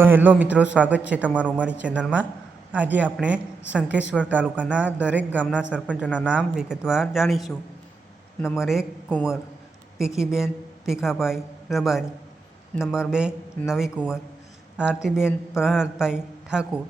તો હેલો મિત્રો, સ્વાગત છે તમારું અમારી ચેનલમાં. આજે આપણે શંકેશ્વર તાલુકાના દરેક ગામના સરપંચોના નામ વિગતવાર જાણીશું. નંબર એક, કુંવર. પીખીબેન ભીખાભાઈ, રબારી. નંબર બે, નવી કુંવર. આરતીબેન, પ્રહલાદભાઈ ઠાકોર.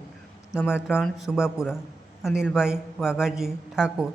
નંબર ત્રણ, સુબાપુરા. અનિલભાઈ વાઘાજી ઠાકોર.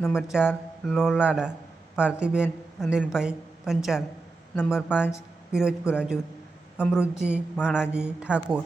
નંબર ચાર, લોલાડા. ભારતીબેન અનિલભાઈ પંચાલ. નંબર પાંચ ફિરોજપુરા જૂથ. અમૃતજી ભાણાજી ઠાકોર.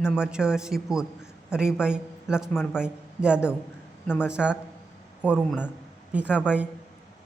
નંબર છ સિપુર હરિભાઈ, લક્ષ્મણભાઈ, જાદવ. નંબર સાત, ઓરુમણા. ભીખાભાઈ,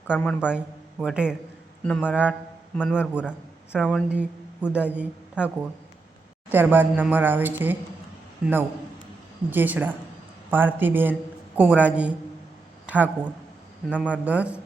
કરમણભાઈ, વઢેર. નંબર આઠ, મનવરપુરા. શ્રવણજી, ઉદાજી, ઠાકોર. ત્યારબાદ નંબર આવે છે નવ, જેસડા. ભારતીબેન, કુંવરાજી, ઠાકોર. નંબર દસ,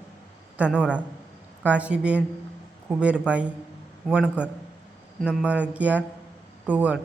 ધનોરા. કાશીબેન, કુબેરભાઈ, વણકર. નંબર અગિયાર ટુવડ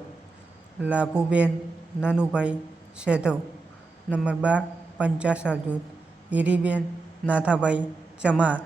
લાભુબેન, નનુભાઈ સેધવ નંબર બાર પંચાસ જૂથ ઈરીબેન નાથાભાઈ, ચમાર.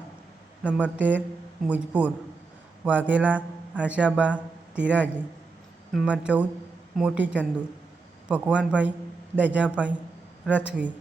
નંબર તેર, મુજપુર, વાઘેલા, આશાબા ધીરાજી નંબર ચૌદ મોટી ચંદુ ભગવાનભાઈ, દજાભાઈ, રથવી.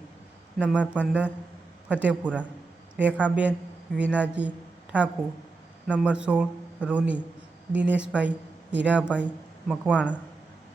નંબર પંદર, ફતેપુરા, રેખાબેન, વિનાજી ઠાકુર. નંબર સોળ, રૂની. દિનેશભાઈ, હીરાભાઈ મકવાણા,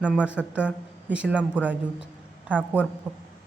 નંબર સત્તર ઇસ્લામપુરા જૂથ, ઠાકોર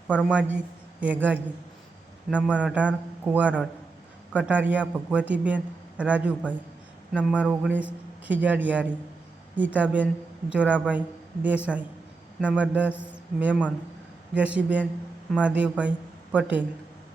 પરમાજી ભેગાજી નંબર અઢાર, કુવારડ, કટારિયા ભગવતીબેન રાજુભાઈ, નંબર ઓગણીસ, ખીજાડિયારી, ગીતાબેન જોરાભાઈ દેસાઈ, નંબર દસ મેમન જશીબેન મહાદેવભાઈ પટેલ,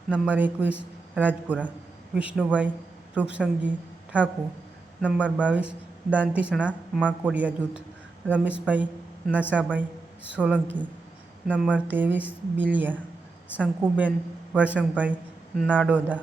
નંબર એકવીસ, રાજપુરા, વિષ્ણુભાઈ રૂપસંગજી ઠાકોર, નંબર બાવીસ દાંતીસણા માકોડિયા જૂથ, રમેશભાઈ, નશાભાઈ, સોલંકી, નંબર ત્રેવીસ, બિલિયા, શંકુબેન, વરસંગભાઈ, નાડોદા,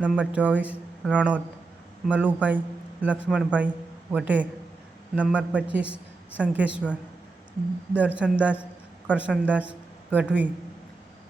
નંબર ચોવીસ રણોત મલુભાઈ, લક્ષ્મણભાઈ, વઢેર, નંબર પચીસ શંખેશ્વર દર્શનદાસ, કરશનદાસ, ગઢવી,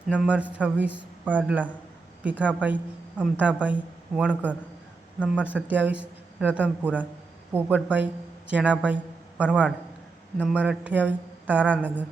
નંબર છવ્વીસ, પાડલા, ભીખાભાઈ, અમથાભાઈ, વણકર, નંબર સત્યાવીસ, રતનપુરા પોપટભાઈ જેણાભાઈ ભરવાડ. નંબર અઠ્યાવીસ તારાનગર.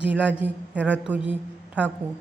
જીલાજી રતુજી ઠાકોર.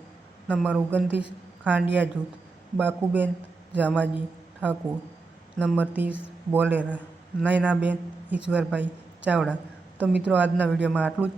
નંબર ઓગણત્રીસ ખાંડિયા જૂથ બાકુબેન જામાજી ઠાકોર. નંબર ત્રીસ બોલેરા. નયનાબેન ઈશ્વરભાઈ ચાવડા. તો મિત્રો, આજના વિડીયોમાં આટલું જ.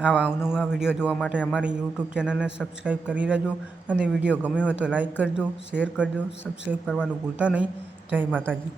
આવા અવનવા વીડિયો જોવા માટે અમારી યુટ્યુબ ચેનલને સબસ્ક્રાઈબ કરી લેજો અને વીડિયો ગમ્યો હોય તો લાઈક કરજો, શેર કરજો સબસ્ક્રાઈબ કરવાનું ભૂલતા નહીં. જય માતાજી.